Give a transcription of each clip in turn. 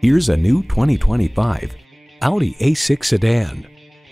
Here's a new 2025 Audi A6 sedan.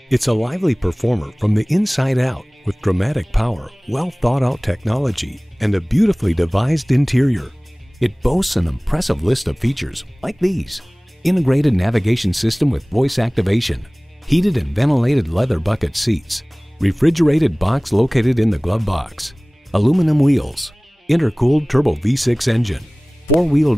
It's a lively performer from the inside out with dramatic power, well thought out technology, and a beautifully devised interior. It boasts an impressive list of features like these. Integrated navigation system with voice activation, heated and ventilated leather bucket seats, refrigerated box located in the glove box, aluminum wheels, intercooled turbo V6 engine, four-wheel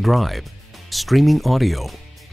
drive, streaming audio,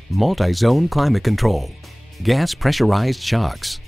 multi-zone climate control, gas pressurized shocks,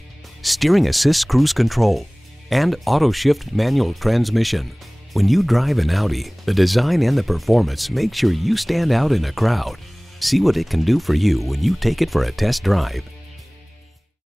steering assist cruise control, and auto shift manual transmission. When you drive an Audi, the design and the performance make sure you stand out in a crowd. See what it can do for you when you take it for a test drive.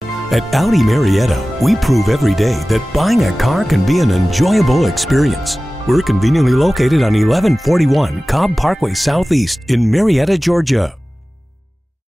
At Audi Marietta, we prove every day that buying a car can be an enjoyable experience. We're conveniently located on 1141 Cobb Parkway Southeast in Marietta, Georgia.